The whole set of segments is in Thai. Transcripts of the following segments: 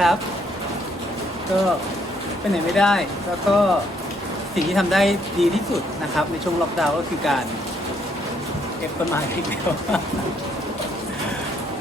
ครับ ก็ไปไหนไม่ได้ แล้วก็สิ่งที่ทำได้ดีที่สุดนะครับ ในช่วงล็อกดาวน์ก็คือการเก็บต้นไม้อีกแล้ว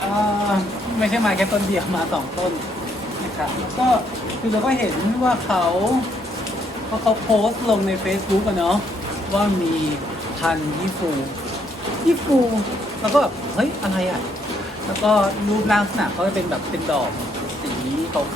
อ่าไม่ใช่มาแค่ต้นเดียวมาสองต้นนะครับแล้วก็คือเราก็เห็นว่าเขาเพราเขาโพสต์ลงใน Facebook อะเนาะว่ามีพันธุ์ยี่ฟูยี่ฟูแล้วก็แบบเฮ้ยอะไรอะแล้วก็รูปร่างลักษณะเขาจะเป็นแบบเป็นดอก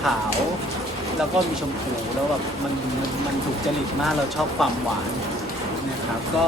ขาวๆแล้วก็มีชมพูแล้วแบบมันมันมันถูกจริตมากเราชอบความหวานนะครับก็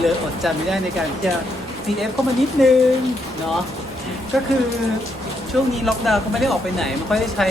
เลยอดใจไม่ได้ในการที่จะ CF เข้ามานิดนึงเนาะก็คือช่วงนี้ล็อกดาวน์ก็ไม่ได้ออกไปไหนไม่ค่อยได้ใช้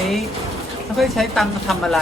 ไม่ค่อยได้ใช้ตังค์ทำอะไร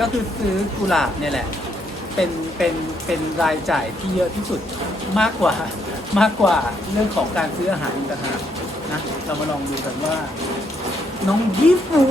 ก็คือซื้อกุหลาบเนี่ยแหละเป็นเป็นเป็นรายจ่ายที่เยอะที่สุดมากกว่ามากกว่าเรื่องของการซื้ออาหารอีกต่างหากนะเรามาลองดูกันว่า น้องยี่ฟู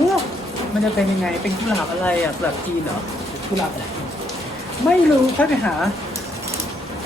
มันจะเป็นยังไงเป็นกุหลาบอะไรอะกุหลาบจีนเหรอหรือกุหลาบอะไรไม่รู้ค่อยไปหา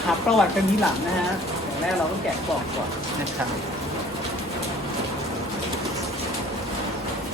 หาประวัติกันทีหลังนะฮะอย่างแรกเราก็แกะกล่องก่อนนะครับ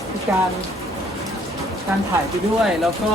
คือการการถ่ายไปด้วยแล้วก็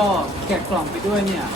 แกะกล่องไปด้วยเนี่ย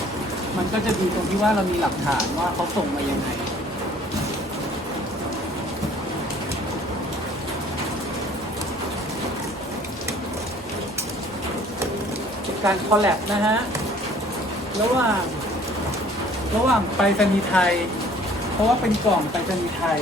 มันก็จะดีตรงที่ว่าเรามีหลักฐานว่าเขาส่งมายังไง การคอลแลบนะฮะระหว่างระหว่างไปรษณีย์ไทย เพราะว่าเป็นกล่องไปรษณีย์ไทย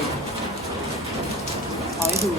เอาให้ดู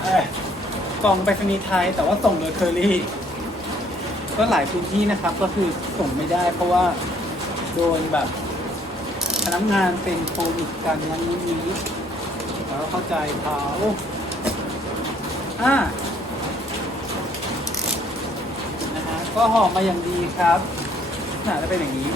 เอ้กล่องไปรษณีย์ไทย แต่ว่าส่งโดยเคอรี่ ก็หลายพื้นที่นะครับ ก็คือส่งไม่ได้ เพราะว่าโดนแบบพนักงานเป็นโควิดกันนั้นนี้แล้วเข้าใจเขาอ่า นะฮะ ก็ห่อมาอย่างดีครับหนาจะเป็นอย่างนี้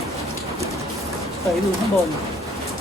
เผยดูข้างบน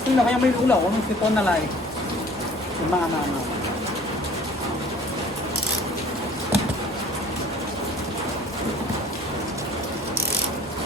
ซึ่งเราก็ยังไม่รู้หรอกว่ามันคือต้นอะไรมามามา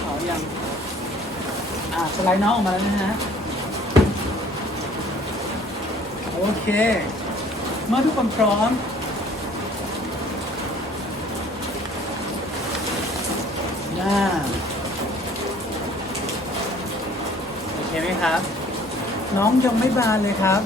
เอายังอ่าสไลด์น้องออกมาแล้วนะฮะ โอเค เมื่อทุกคนพร้อม่าโอเคไหมครับ น้องยังไม่บานเลยครับ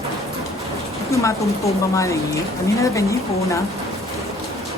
คือมาตุ่มๆประมาณอย่างนี้ อันนี้น่าจะเป็นยี่ปูนะ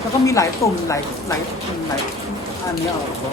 แล้วก็มีหลายตุ่มหลายหลายตุ่มหลายอันนี้โอ้โห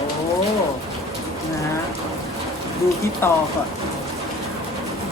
นะฮะดูที่ตอก่อน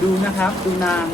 ดูนะครับ ดูนาง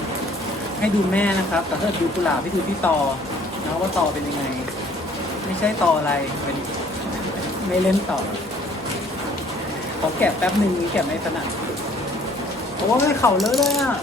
ให้ดูแม่นะครับ แต่ถ้าดูกุหลาบให้ดูที่ตอนะว่าตอเป็นยังไง ไม่ใช่ตออะไรเป็นไม่เล่นต่อ ขอแกะแป๊บหนึ่งแกะไม่ถนัดโอ้ยเข่าเลอะเลยอะ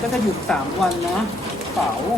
ก็จะหยุดสามวันนะเสาร์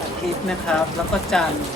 อาทิตย์นะครับ แล้วก็จันทร์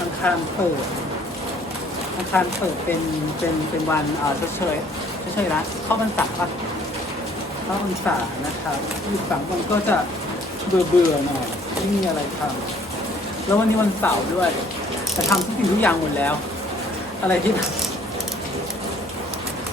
อังคารเปิดอังคารเปิดเป็นเป็นเป็นวันเออเชยเชยนะเข้าพรรษาปะ เข้าพรรษานะครับหยุดสามวันก็จะเบื่อเบื่อๆหน่อยไม่มีอะไรทำแล้ววันนี้วันเสาร์ด้วยแต่ทำทุกสิ่งทุกอย่างหมดแล้ว อะไรที่แบบ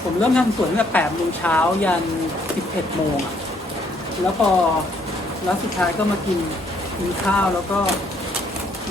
ผมเริ่มทำสวนตั้งแต่แปดโมงเช้ายันสิบเอ็ดโมงอะแล้วพอแล้วสุดท้ายก็มากินกินข้าวแล้วก็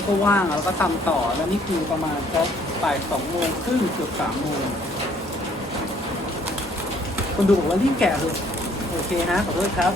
ก็ว่างแล้วก็ทำต่อแล้วนี่คือประมาณสักบ่ายสองโมงครึ่งเกือบสามโมงคนดูบอกว่ารีบแกะเลย โอเคฮะขอโทษครับ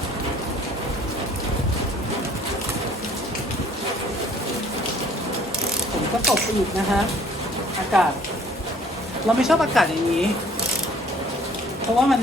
ผมก็ตกไปอีกนะฮะอากาศ เราไม่ชอบอากาศอย่างนี้ เพราะว่ามัน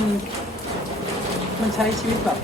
มันใช้ชีวิตแบบ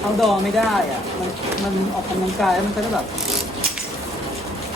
เอาดอไม่ได้อะมันมันออกกำลังกายแล้วมันก็จะแบบ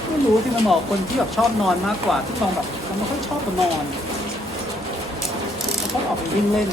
ไม่รู้ที่มันเหมาะกับคนที่แบบชอบนอนมากกว่าที่มองแบบเราไม่ค่อยชอบนอนเราก็ออกไปวิ่งเล่น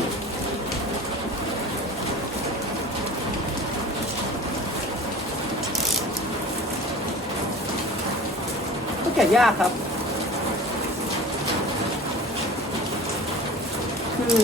ก็แกะยากครับ คือ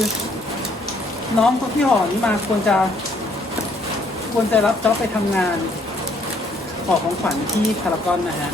น้องคนที่ห่อนี้มาควรจะ ควรจะรับจ็อบไปทำงานห่อของขวัญที่พารากอนนะฮะ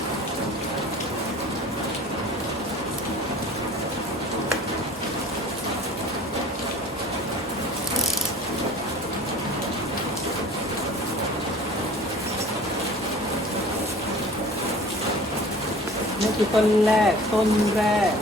คือต้นแรก ต้นแรก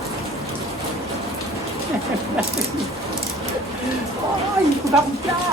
โอ้ยคุณพระคุณเจ้า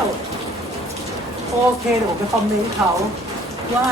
โอเคเดี๋ยวผมไปคอมเมนต์เขาว่า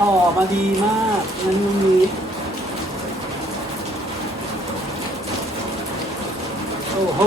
ต่อมาดีมากงั้นวันนี้โอ้โห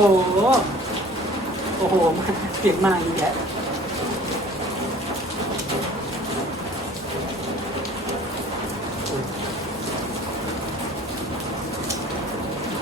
โอ้โหมาเสียงมาอีกแล้ว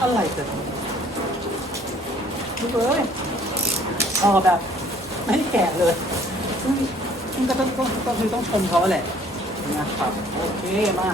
อะไรกันลูกเอ้ยต่อแบบไม่แก่เลยซึ่งซึ่งก็ต้องก็ก็คือต้องชมเขาแหละนะครับโอเคมา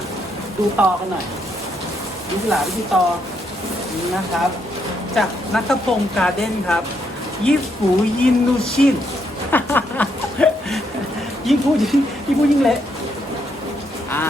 ดูต่อกันหน่อยดูหลาวิธีต่อนี้นะครับ จากนัทพงศ์การ์เด้นครับ ยิฟูยินนูชินยิ่งพูดยิ่งยิ่งพูดยิ่งเละอ่า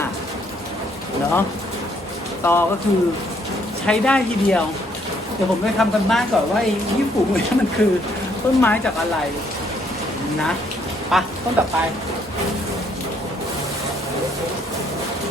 เนาะต่อก็คือ ใช้ได้ทีเดียว เดี๋ยวผมไปทำกันบ้านก่อนว่าไอ้ยี่ฝูเนี่มันคือต้นไม้จากอะไรนะปะต้นต่อไป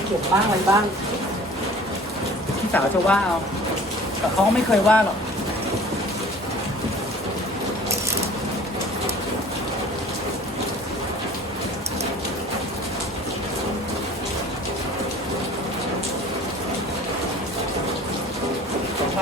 เก็บบ้างอะไรบ้างพี่สาวจะว่าเอาแต่เขาไม่เคยว่าหรอก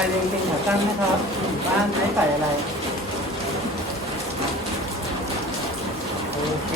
ไปเล็งๆหัวตั้งนะครับบ้านใช้ใส่อะไร โอเค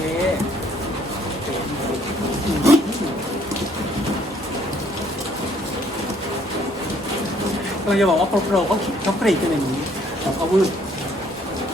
เราจะบอกว่าโปรโปรเขาคิดเขากรีดกันอย่างนี้ผมก็วืด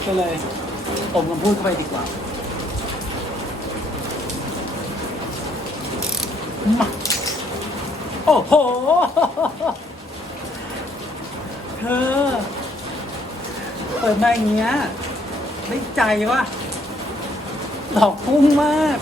ก็เลยผมคำพูดเข้าไปดีกว่ามาโอ้โห เธอ เปิดมาอย่างเงี้ยได้ใจว่าดอกพุ่งมาก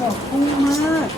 ดอกพุ่งมาก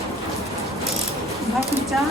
พระคุณเจ้า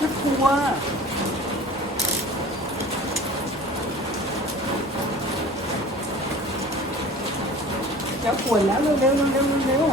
น่ากลัวจะปวดแล้วเร็วเร็วเร็วเร็ว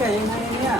ๆจะแก่ยังไงเนี่ย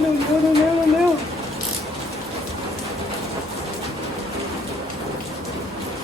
เร็วเร็วเร็วเร็วเร็ว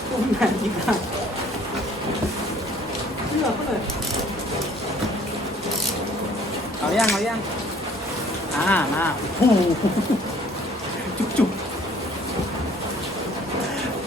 ตัวมันหนาจริงอะเลือกก็เลยเอายังเอายังอ่ามาโอ้โหจุกจุก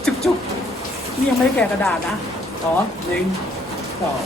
จุกจุกนี่ยังไม่ได้แกะกระดาษนะสองหนึ่งสอง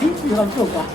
มีความสุขอะ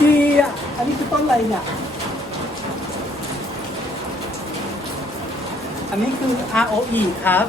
ดีอะ อันนี้คือต้นอะไรเนี่ย อันนี้คือ ROE ครับ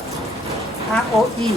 ROE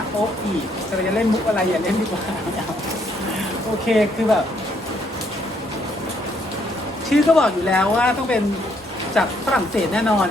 ROE จะจะเล่นมุกอะไรอย่าเล่นดีกว่าโอเคคือแบบ ชื่อก็บอกอยู่แล้วว่าต้องเป็นจากฝรั่งเศสแน่นอน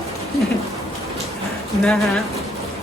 นะฮะ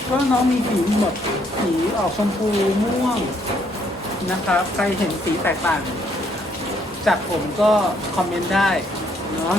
ก็น้องมีผิวแบบสีออกชมพูม่วงนะครับ ใครเห็นสีแตกต่าง จากผมก็คอมเมนต์ได้เนาะ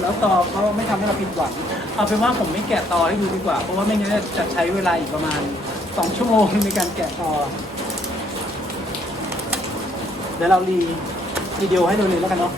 แล้วต่อก็ไม่ทำให้เราผิดหวัง เอาเป็นว่าผมไม่แกะต่อให้ดูดีกว่า เพราะว่าไม่งั้นจะใช้เวลาอีกประมาณ สองชั่วโมงในการแกะต่อเดี๋ยวเรารีวิดีโอให้ดูเลยแล้วกันเนาะ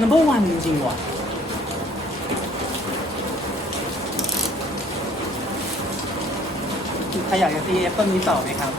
number one จริงๆว่ะใครอยากจะตีเอฟต้นนี้ต่อไหมครับ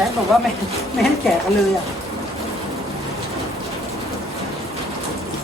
แพ็คบอกว่าไม่ไม่ให้แกะกันเลยอะ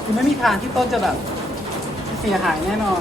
คือไม่มีทางที่ต้นจะแบบ เสียหายแน่นอน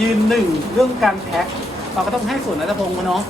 ยืนหนึ่งเรื่องการแพ็คเราก็ต้องให้ส่วนนัทพงศ์เขาเนาะ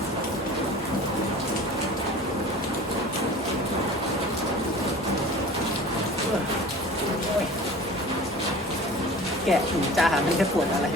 แกะถุงจานไม่จะปวดอะไร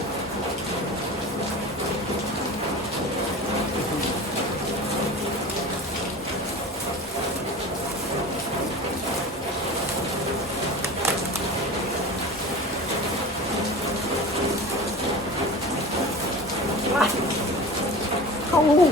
เข้าหู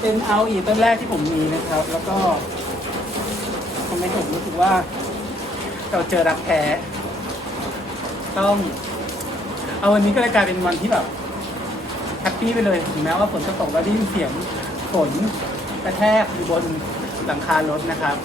เป็นเอาอีต้นแรกที่ผมมีนะครับ แล้วก็ทำให้ผมรู้สึกว่า เราเจอรักแท้ต้อง เอาวันนี้ก็เลยกลายเป็นวันที่แบบแฮปปี้ไปเลยถึงแม้ว่าฝนจะตกแล้วได้ยินเสียงฝนกระแทกอยู่บนหลังคารถนะครับ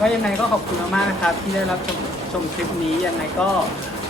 ก็ยังไงก็ขอบคุณมากๆนะครับ ที่ได้รับชมชมคลิปนี้ยังไงก็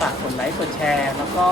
ฝากกดไลค์กดแชร์ แล้วก็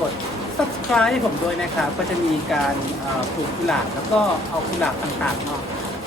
กด subscribe ให้ผมด้วยนะครับ ก็จะมีการเอ่อปลูกกุหลาบแล้วก็เอากุหลาบต่างๆเนาะ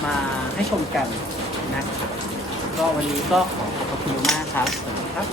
มาให้ชมกันนะครับก็วันนี้ก็ขอขอบคุณมากครับสวัสดีครับ